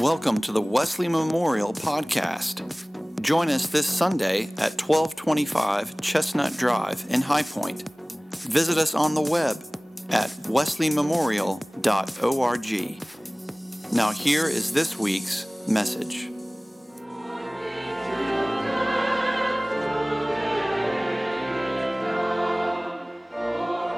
Welcome to the Wesley Memorial Podcast. Join us this Sunday at 1225 Chestnut Drive in High Point. Visit us on the web at wesleymemorial.org. Now, here is this week's message.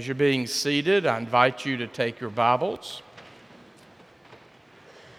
As you're being seated, I invite you to take your Bibles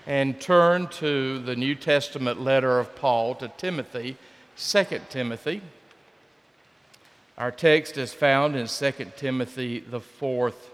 and turn to the New Testament letter of Paul to Timothy, 2 Timothy. Our text is found in 2 Timothy, the fourth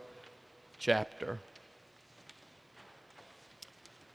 chapter.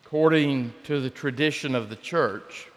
According to the tradition of the church,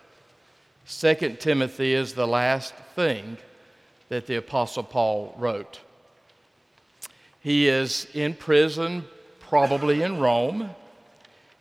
2 Timothy is the last thing that the Apostle Paul wrote. He is in prison, probably in Rome,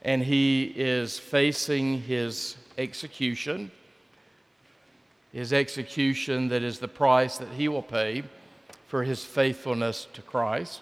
and he is facing his execution. His execution, that is the price that he will pay for his faithfulness to Christ.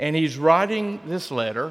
And he's writing this letter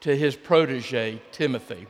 to his protege, Timothy.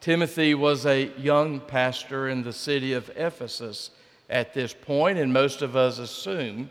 Timothy was a young pastor in the city of Ephesus at this point, and most of us assume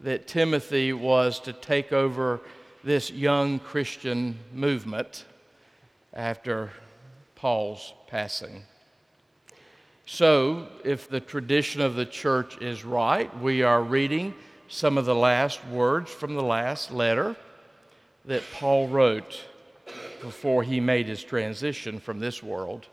that Timothy was to take over this young Christian movement after Paul's passing. So, if the tradition of the church is right, we are reading some of the last words from the last letter that Paul wrote before he made his transition from this world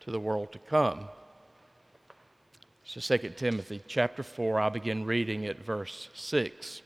to the world to come. So 2 Timothy chapter 4, I'll begin reading at verse 6.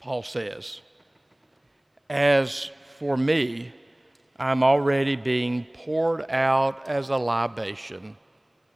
Paul says, As for me, I'm already being poured out as a libation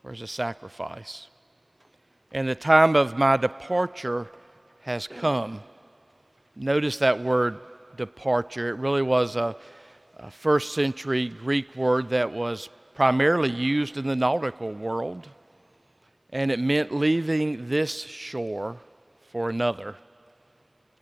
or as a sacrifice. And the time of my departure has come. Notice that word departure. It really was a, a first century Greek word that was primarily used in the nautical world, and it meant leaving this shore for another.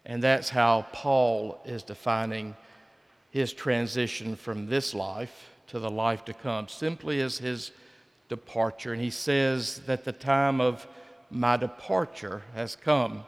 And that's how Paul is defining his transition from this life to the life to come, simply as his departure. And he says that the time of my departure has come.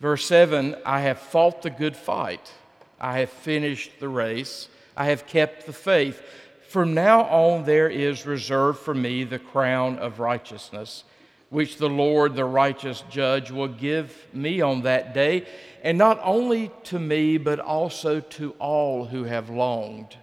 Verse 7 I have fought the good fight, I have finished the race, I have kept the faith. From now on, there is reserved for me the crown of righteousness, which the Lord, the righteous judge, will give me on that day, and not only to me, but also to all who have longed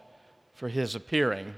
for his appearing.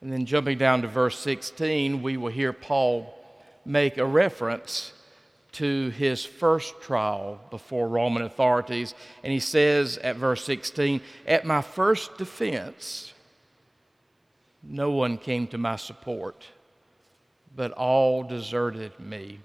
And then jumping down to verse 16, we will hear Paul make a reference to his first trial before Roman authorities. And he says at verse 16, At my first defense, no one came to my support, but all deserted me.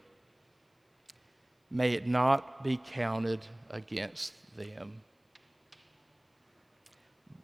May it not be counted against them.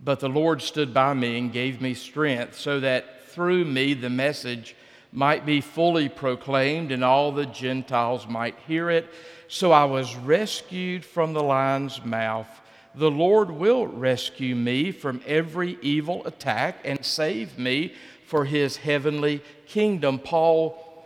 But the Lord stood by me and gave me strength so that through me the message might be fully proclaimed and all the Gentiles might hear it. So I was rescued from the lion's mouth. The Lord will rescue me from every evil attack and save me for his heavenly kingdom. Paul,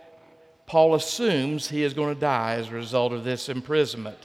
Paul assumes he is going to die as a result of this imprisonment.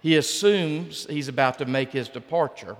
He assumes he's about to make his departure.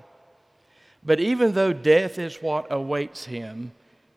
But even though death is what awaits him,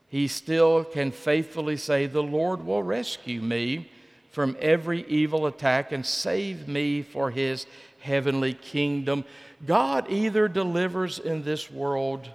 he still can faithfully say, The Lord will rescue me from every evil attack and save me for his heavenly kingdom. God either delivers in this world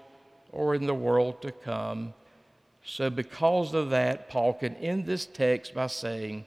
or in the world to come. So, because of that, Paul can end this text by saying,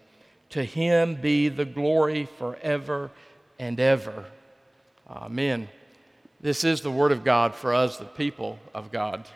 To him be the glory forever and ever. Amen. This is the word of God for us, the people of God.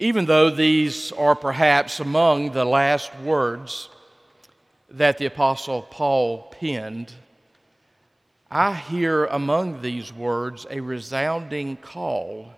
Even though these are perhaps among the last words that the Apostle Paul penned, I hear among these words a resounding call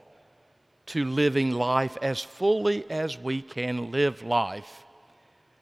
to living life as fully as we can live life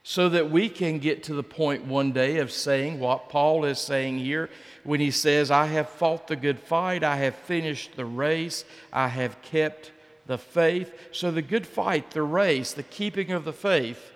so that we can get to the point one day of saying what Paul is saying here when he says, I have fought the good fight, I have finished the race, I have kept the faith. So, the good fight, the race, the keeping of the faith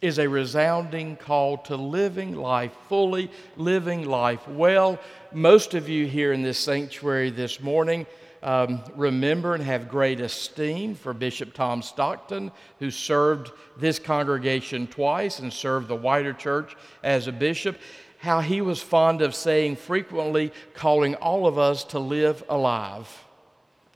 is a resounding call to living life fully, living life well. Most of you here in this sanctuary this morning um, remember and have great esteem for Bishop Tom Stockton, who served this congregation twice and served the wider church as a bishop. How he was fond of saying frequently, calling all of us to live alive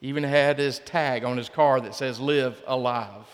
even had his tag on his car that says, Live alive.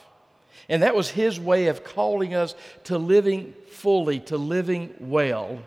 And that was his way of calling us to living fully, to living well,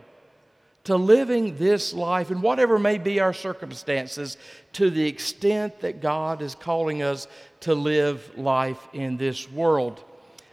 to living this life, and whatever may be our circumstances, to the extent that God is calling us to live life in this world.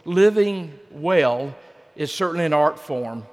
Living well is certainly an art form.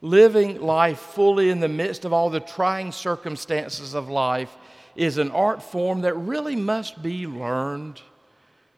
Living life fully in the midst of all the trying circumstances of life is an art form that really must be learned,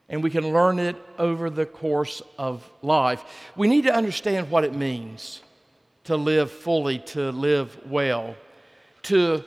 and we can learn it over the course of life. We need to understand what it means to live fully, to live well, to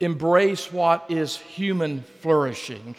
embrace what is human flourishing.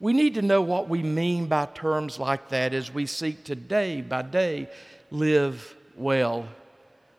We need to know what we mean by terms like that as we seek to day by day live well.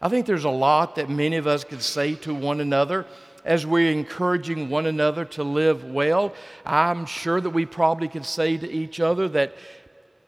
I think there's a lot that many of us could say to one another as we're encouraging one another to live well, I'm sure that we probably could say to each other that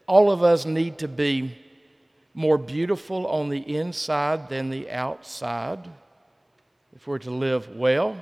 all of us need to be more beautiful on the inside than the outside if we're to live well.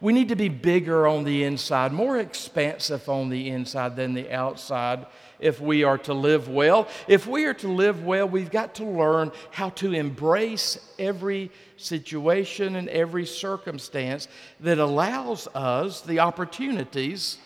We need to be bigger on the inside, more expansive on the inside than the outside if we are to live well. If we are to live well, we've got to learn how to embrace every situation and every circumstance that allows us the opportunities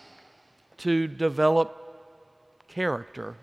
to develop character,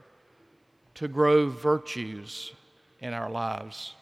to grow virtues in our lives.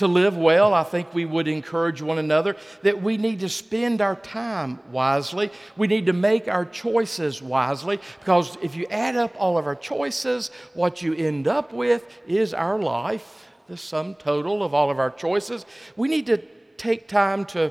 To live well, I think we would encourage one another that we need to spend our time wisely. We need to make our choices wisely because if you add up all of our choices, what you end up with is our life, the sum total of all of our choices. We need to take time to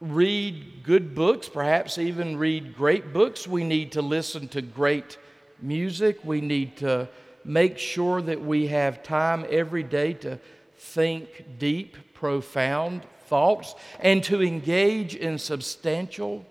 read good books, perhaps even read great books. We need to listen to great music. We need to make sure that we have time every day to think deep, profound thoughts and to engage in substantial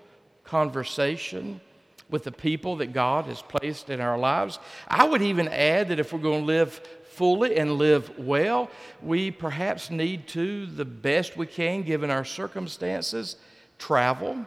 conversation with the people that God has placed in our lives. I would even add that if we're going to live fully and live well, we perhaps need to, the best we can given our circumstances, travel.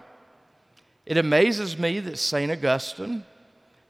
It amazes me that St. Augustine,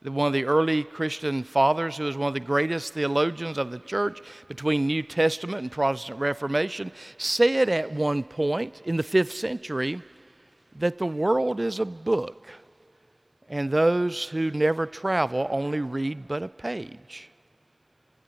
one of the early Christian fathers, who was one of the greatest theologians of the church between New Testament and Protestant Reformation, said at one point in the fifth century that the world is a book, and those who never travel only read but a page.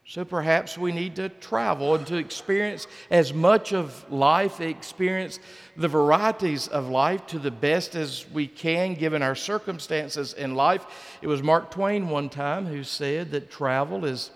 So perhaps we need to travel and to experience as much of life, experience the varieties of life to the best as we can given our circumstances in life. It was Mark Twain one time who said that travel is,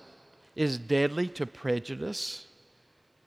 is deadly to prejudice,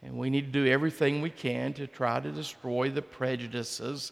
and we need to do everything we can to try to destroy the prejudices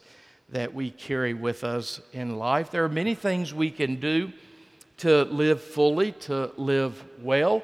that we carry with us in life. There are many things we can do to live fully, to live well.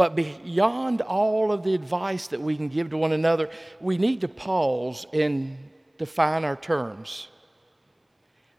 But beyond all of the advice that we can give to one another, we need to pause and define our terms.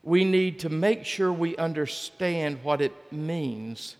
We need to make sure we understand what it means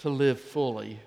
to live fully,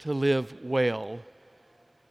to live well.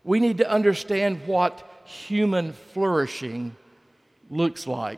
We need to understand what human flourishing looks like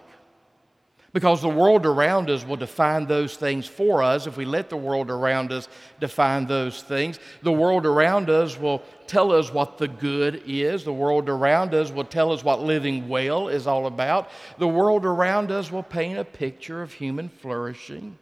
because the world around us will define those things for us if we let the world around us define those things. The world around us will tell us what the good is. The world around us will tell us what living well is all about. The world around us will paint a picture of human flourishing.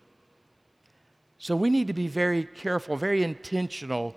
So we need to be very careful, very intentional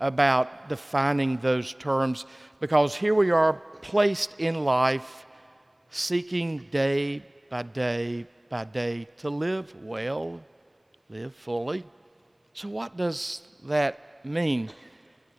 about defining those terms because here we are placed in life seeking day by day by day to live well, live fully. So, what does that mean?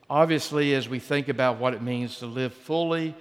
Obviously, as we think about what it means to live fully,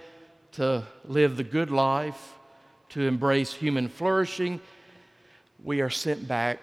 to live the good life, to embrace human flourishing, we are sent back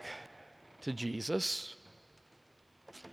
to Jesus.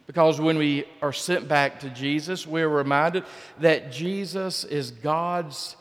Because when we are sent back to Jesus, we're reminded that Jesus is God's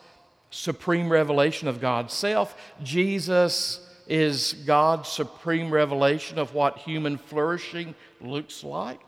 supreme revelation of God's self. Jesus is God's supreme revelation of what human flourishing looks like.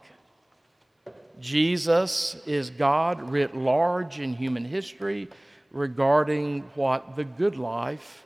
Jesus is God writ large in human history regarding what the good life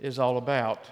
is all about.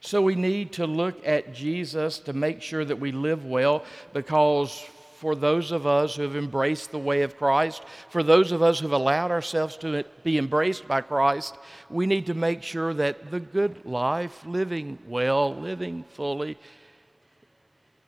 So we need to look at Jesus to make sure that we live well because for those of us who have embraced the way of Christ, for those of us who have allowed ourselves to be embraced by Christ, we need to make sure that the good life, living well, living fully,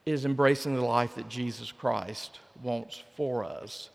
is embracing the life that Jesus Christ wants for us.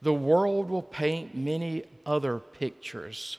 The world will paint many other pictures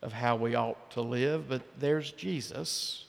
of how we ought to live, but there's Jesus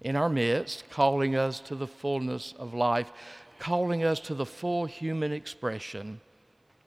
in our midst calling us to the fullness of life, calling us to the full human expression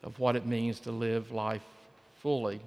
of what it means to live life fully.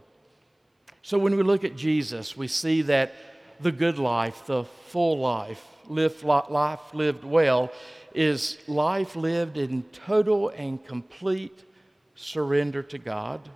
So when we look at Jesus, we see that the good life, the full life, live life lived well, is life lived in total and complete surrender to God.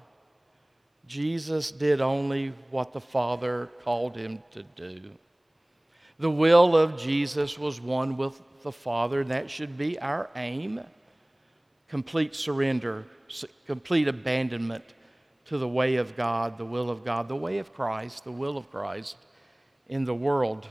Jesus did only what the Father called him to do. The will of Jesus was one with the Father, and that should be our aim complete surrender, complete abandonment to the way of God, the will of God, the way of Christ, the will of Christ in the world.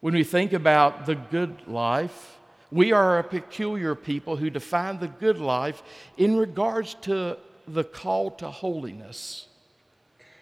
When we think about the good life, we are a peculiar people who define the good life in regards to the call to holiness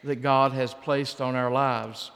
that God has placed on our lives.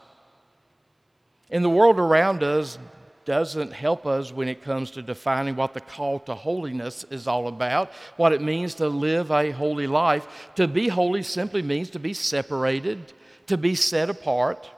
And the world around us doesn't help us when it comes to defining what the call to holiness is all about, what it means to live a holy life. To be holy simply means to be separated, to be set apart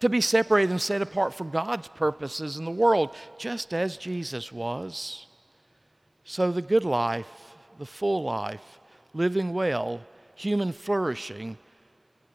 to be separated and set apart for God's purposes in the world, just as Jesus was. So, the good life, the full life, living well, human flourishing,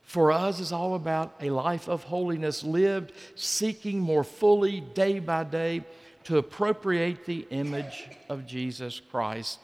for us is all about a life of holiness lived, seeking more fully, day by day, to appropriate the image of Jesus Christ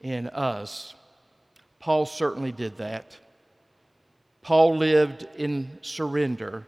in us. Paul certainly did that. Paul lived in surrender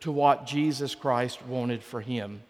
to what Jesus Christ wanted for him.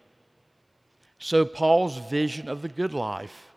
So, Paul's vision of the good life,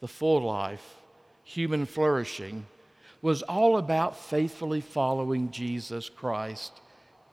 the full life, human flourishing, was all about faithfully following Jesus Christ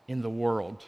in the world.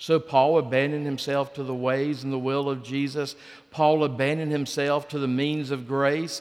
So Paul abandoned himself to the ways and the will of Jesus. Paul abandoned himself to the means of grace,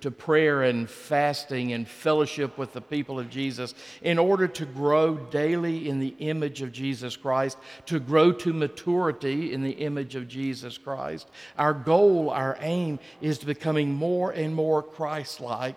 to prayer and fasting and fellowship with the people of Jesus in order to grow daily in the image of Jesus Christ, to grow to maturity in the image of Jesus Christ. Our goal, our aim is to becoming more and more Christ like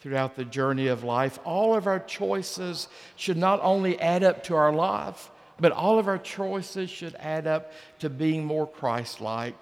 throughout the journey of life. All of our choices should not only add up to our life, but all of our choices should add up to being more Christ like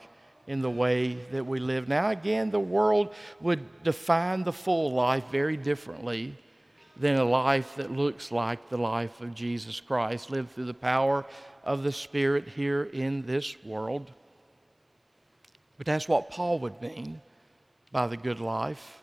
in the way that we live. Now, again, the world would define the full life very differently than a life that looks like the life of Jesus Christ, lived through the power of the Spirit here in this world. But that's what Paul would mean by the good life.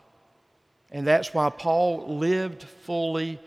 And that's why Paul lived fully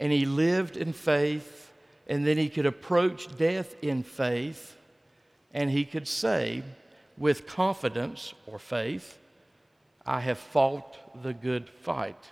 and he lived in faith and then he could approach death in faith, and he could say, with confidence or faith, I have fought the good fight.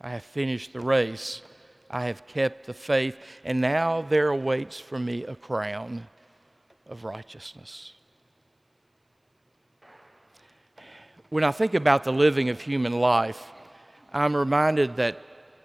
I have finished the race. I have kept the faith, and now there awaits for me a crown of righteousness. When I think about the living of human life, I'm reminded that,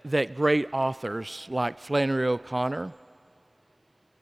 that great authors like Flannery O'Connor,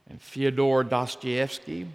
and Fyodor Dostoevsky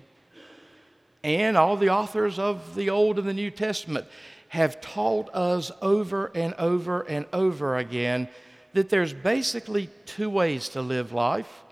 and all the authors of the Old and the New Testament have taught us over and over and over again that there's basically two ways to live life.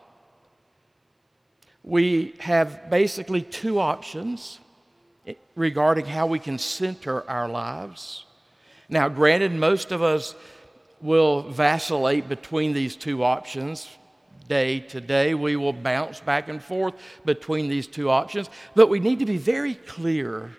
We have basically two options regarding how we can center our lives. Now, granted, most of us will vacillate between these two options day to day. We will bounce back and forth between these two options, but we need to be very clear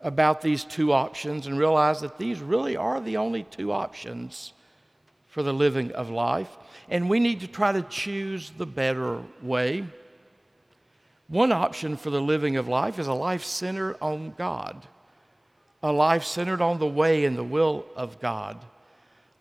about these two options and realize that these really are the only two options for the living of life. And we need to try to choose the better way. One option for the living of life is a life centered on God, a life centered on the way and the will of God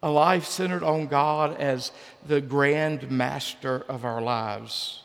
a life centered on God as the grand master of our lives.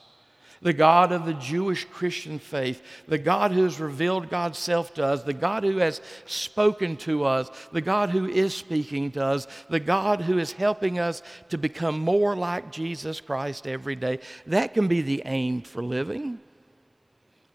The God of the Jewish Christian faith, the God who has revealed God's self to us, the God who has spoken to us, the God who is speaking to us, the God who is helping us to become more like Jesus Christ every day. That can be the aim for living.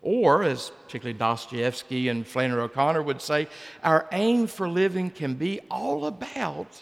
Or, as particularly Dostoevsky and Flannery O'Connor would say, our aim for living can be all about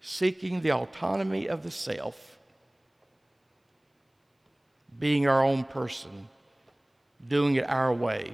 seeking the autonomy of the self, being our own person, doing it our way.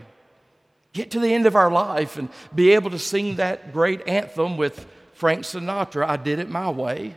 Get to the end of our life and be able to sing that great anthem with Frank Sinatra, I Did It My Way.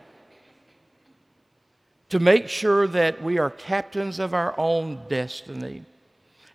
To make sure that we are captains of our own destiny,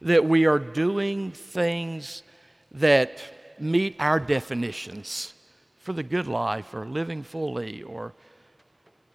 that we are doing things that meet our definitions for the good life or living fully or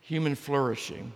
human flourishing.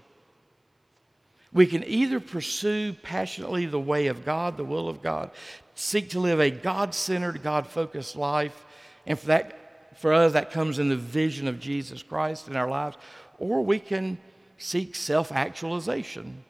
We can either pursue passionately the way of God, the will of God, seek to live a God centered, God focused life, and for, that, for us, that comes in the vision of Jesus Christ in our lives, or we can seek self actualization.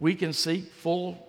We can seek full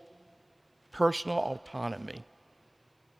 personal autonomy.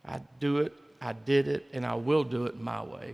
I do it, I did it, and I will do it my way.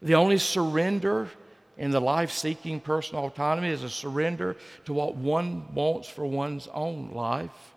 The only surrender in the life seeking personal autonomy is a surrender to what one wants for one's own life.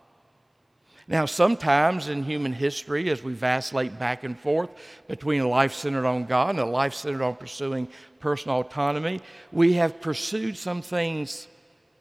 Now, sometimes in human history, as we vacillate back and forth between a life centered on God and a life centered on pursuing personal autonomy, we have pursued some things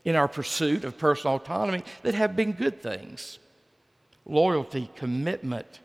in our pursuit of personal autonomy that have been good things loyalty, commitment,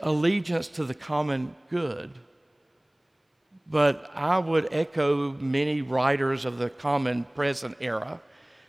allegiance to the common good. But I would echo many writers of the common present era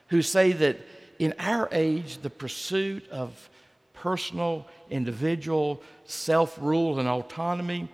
who say that in our age, the pursuit of personal, individual self rule and autonomy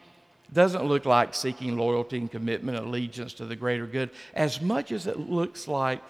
doesn't look like seeking loyalty and commitment, allegiance to the greater good, as much as it looks like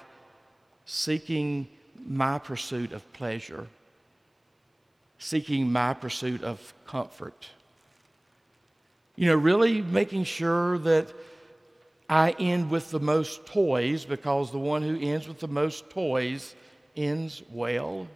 seeking my pursuit of pleasure, seeking my pursuit of comfort you know, really making sure that I end with the most toys because the one who ends with the most toys ends well.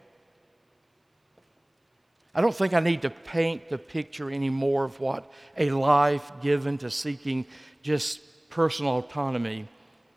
I don't think I need to paint the picture anymore of what a life given to seeking just personal autonomy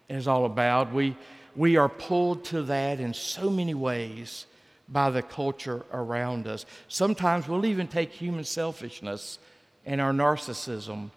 is all about. We, we are pulled to that in so many ways by the culture around us. Sometimes we'll even take human selfishness and our narcissism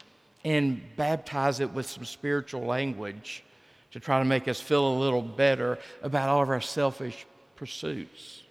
and baptize it with some spiritual language to try to make us feel a little better about all of our selfish pursuits.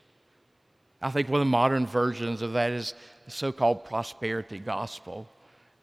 I think one of the modern versions of that is the so called prosperity gospel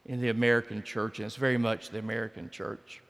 in the American church, and it's very much the American church.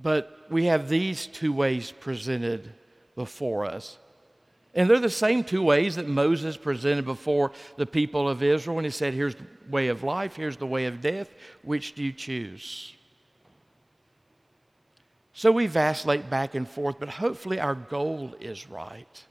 But we have these two ways presented before us. And they're the same two ways that Moses presented before the people of Israel when he said, Here's the way of life, here's the way of death. Which do you choose? So we vacillate back and forth, but hopefully our goal is right.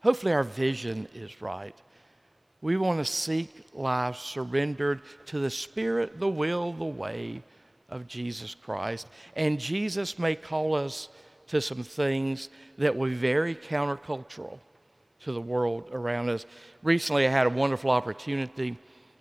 Hopefully our vision is right. We want to seek life surrendered to the Spirit, the will, the way of Jesus Christ. And Jesus may call us to some things that be very countercultural to the world around us. Recently, I had a wonderful opportunity.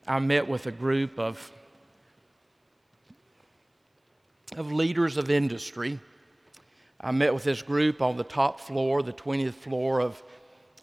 I met with a group of, of leaders of industry. I met with this group on the top floor, the 20th floor of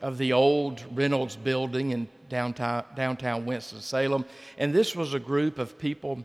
of the old Reynolds building in downtown, downtown Winston-Salem. And this was a group of people,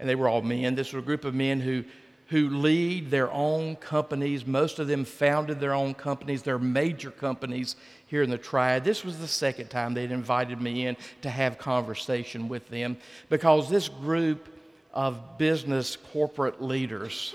and they were all men. This was a group of men who, who lead their own companies. Most of them founded their own companies. They're major companies here in the Triad. This was the second time they'd invited me in to have conversation with them because this group of business corporate leaders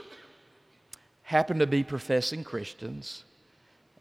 happen to be professing Christians.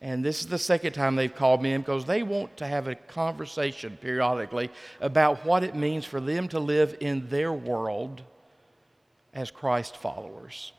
And this is the second time they've called me in because they want to have a conversation periodically about what it means for them to live in their world as Christ followers.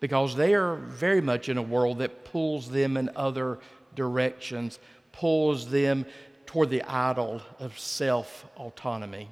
Because they are very much in a world that pulls them in other directions, pulls them toward the idol of self autonomy,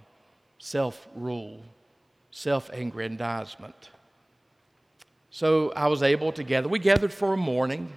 self rule, self aggrandizement. So I was able to gather. We gathered for a morning,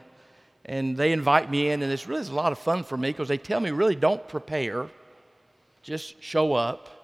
and they invite me in, and it's really a lot of fun for me because they tell me really don't prepare, just show up,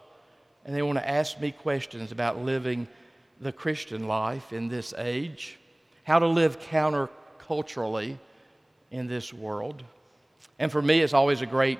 and they want to ask me questions about living the Christian life in this age, how to live counterculturally in this world. And for me, it's always a great,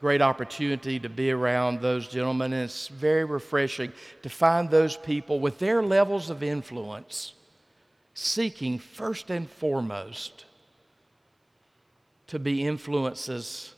great opportunity to be around those gentlemen, and it's very refreshing to find those people with their levels of influence seeking first and foremost to be influences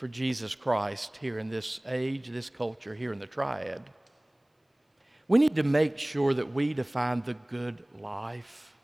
for Jesus Christ here in this age, this culture, here in the triad. We need to make sure that we define the good life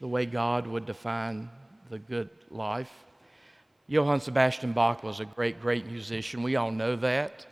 the way God would define the good life. Johann Sebastian Bach was a great, great musician. We all know that.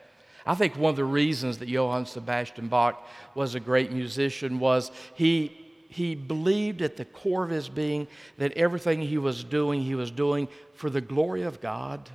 I think one of the reasons that Johann Sebastian Bach was a great musician was he he believed at the core of his being that everything he was doing, he was doing for the glory of God.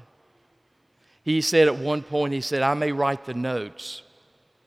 He said at one point, he said, I may write the notes,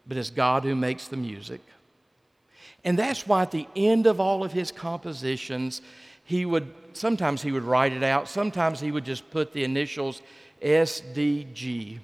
but it's God who makes the music. And that's why at the end of all of his compositions, he would sometimes he would write it out, sometimes he would just put the initials SDG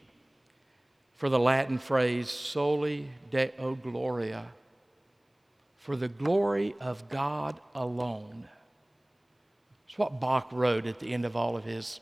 for the Latin phrase Soli Deo Gloria for the glory of God alone. It's what Bach wrote at the end of all of his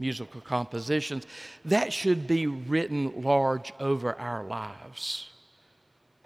musical compositions. That should be written large over our lives.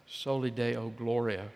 Soli Deo Gloria,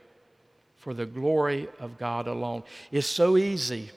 for the glory of God alone. It's so easy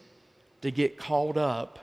to get caught up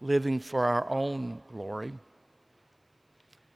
living for our own glory.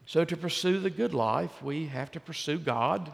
So, to pursue the good life, we have to pursue God.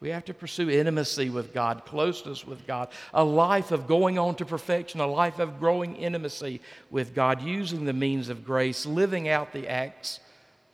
We have to pursue intimacy with God, closeness with God, a life of going on to perfection, a life of growing intimacy with God, using the means of grace, living out the acts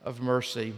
of mercy,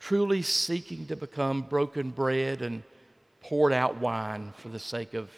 truly seeking to become broken bread and poured out wine for the sake of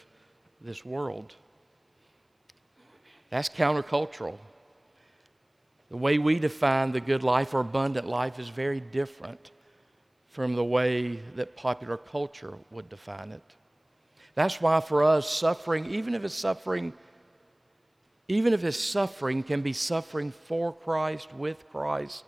this world. That's countercultural. The way we define the good life or abundant life is very different from the way that popular culture would define it. That's why for us, suffering, even if it's suffering, even if it's suffering, can be suffering for Christ, with Christ,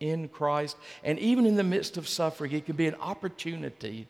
in Christ, and even in the midst of suffering, it can be an opportunity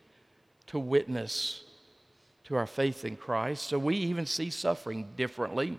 to witness to our faith in Christ. So we even see suffering differently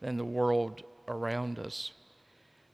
than the world around us.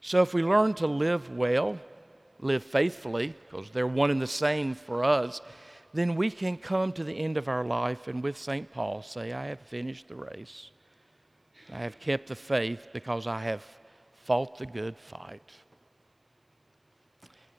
So if we learn to live well, live faithfully, because they're one and the same for us, then we can come to the end of our life and with St. Paul say, I have finished the race. I have kept the faith because I have fought the good fight.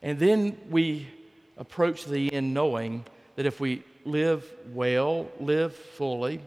And then we approach the end knowing that if we live well, live fully,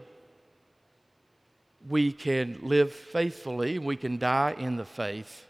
we can live faithfully, we can die in the faith,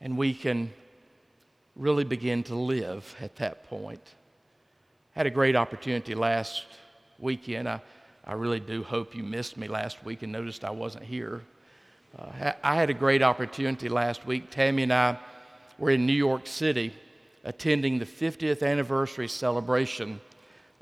and we can really begin to live at that point. I had a great opportunity last weekend. I, I really do hope you missed me last week and noticed I wasn't here. Uh, I had a great opportunity last week. Tammy and I were in New York City attending the 50th anniversary celebration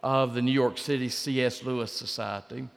of the New York City C.S. Lewis Society.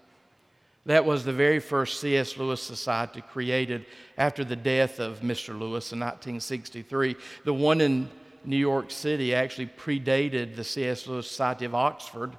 That was the very first C.S. Lewis Society created after the death of Mr. Lewis in 1963. The one in New York City actually predated the C.S. Lewis Society of Oxford,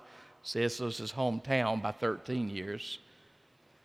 C.S. Lewis's hometown, by 13 years.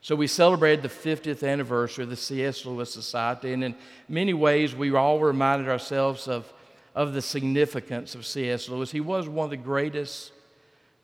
So we celebrated the 50th anniversary of the C.S. Lewis Society, and in many ways, we all reminded ourselves of, of the significance of C.S. Lewis. He was one of the greatest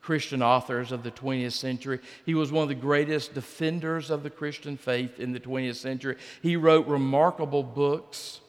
Christian authors of the 20th century. He was one of the greatest defenders of the Christian faith in the 20th century. He wrote remarkable books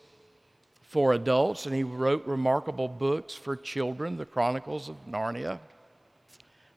for adults, and he wrote remarkable books for children, the Chronicles of Narnia.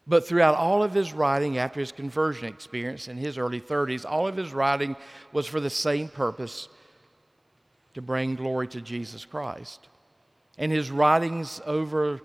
But throughout all of his writing after his conversion experience in his early 30s, all of his writing was for the same purpose to bring glory to Jesus Christ. And his writings over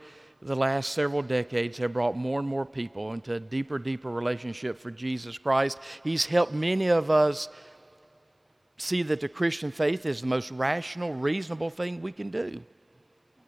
the last several decades have brought more and more people into a deeper, deeper relationship for Jesus Christ. He's helped many of us see that the Christian faith is the most rational, reasonable thing we can do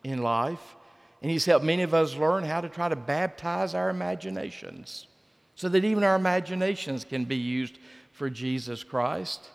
in life. And He's helped many of us learn how to try to baptize our imaginations so that even our imaginations can be used for Jesus Christ.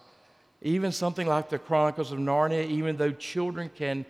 Even something like the Chronicles of Narnia, even though children can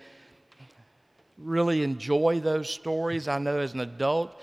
really enjoy those stories, I know as an adult,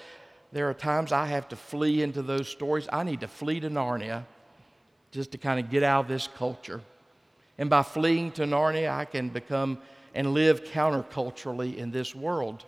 there are times I have to flee into those stories. I need to flee to Narnia just to kind of get out of this culture. And by fleeing to Narnia, I can become and live counterculturally in this world.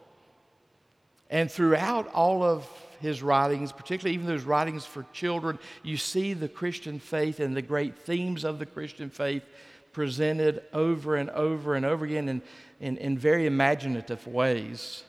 And throughout all of his writings, particularly even those writings for children, you see the Christian faith and the great themes of the Christian faith presented over and over and over again in, in, in very imaginative ways.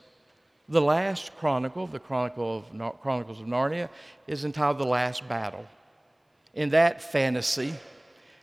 The last chronicle, the chronicle of, Chronicles of Narnia, is entitled The Last Battle. In that fantasy,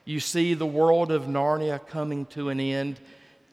you see the world of Narnia coming to an end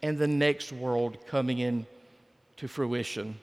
and the next world coming into fruition.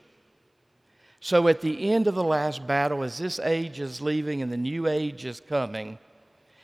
So, at the end of the last battle, as this age is leaving and the new age is coming,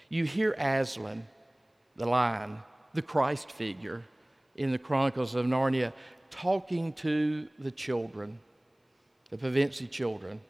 you hear Aslan, the lion, the Christ figure in the Chronicles of Narnia, talking to the children, the Pevensie children.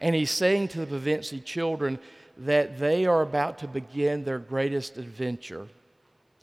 And he's saying to the Pevensie children that they are about to begin their greatest adventure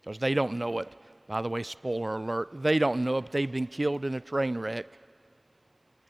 because they don't know it. By the way, spoiler alert, they don't know it, they've been killed in a train wreck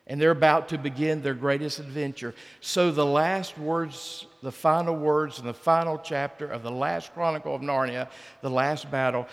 and they're about to begin their greatest adventure. So, the last words, the final words in the final chapter of the last chronicle of Narnia, the last battle,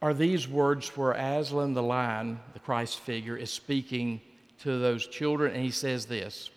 are these words where Aslan the lion, the Christ figure, is speaking to those children, and he says this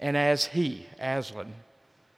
And as he, Aslan,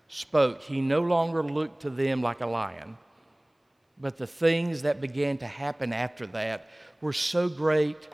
spoke, he no longer looked to them like a lion, but the things that began to happen after that were so great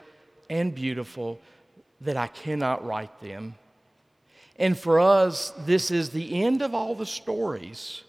and beautiful that I cannot write them. And for us, this is the end of all the stories.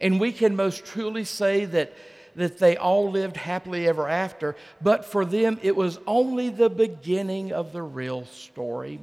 And we can most truly say that, that they all lived happily ever after, but for them, it was only the beginning of the real story.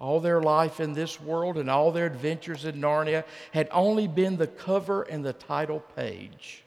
All their life in this world and all their adventures in Narnia had only been the cover and the title page.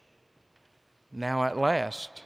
Now, at last,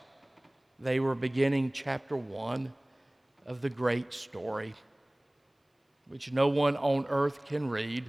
they were beginning chapter one of the great story, which no one on earth can read,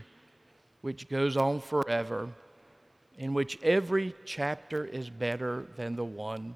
which goes on forever, in which every chapter is better than the one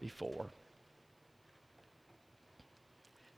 before.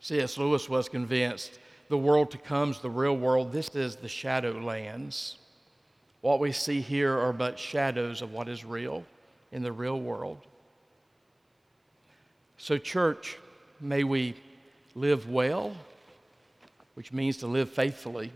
C.S. Lewis was convinced the world to come is the real world. This is the shadowlands. What we see here are but shadows of what is real in the real world. So, church, may we live well, which means to live faithfully.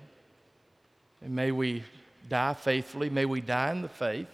And may we die faithfully. May we die in the faith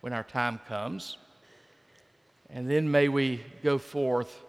when our time comes. And then may we go forth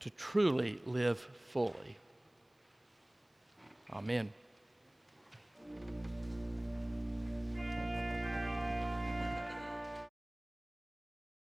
to truly live fully. Amen.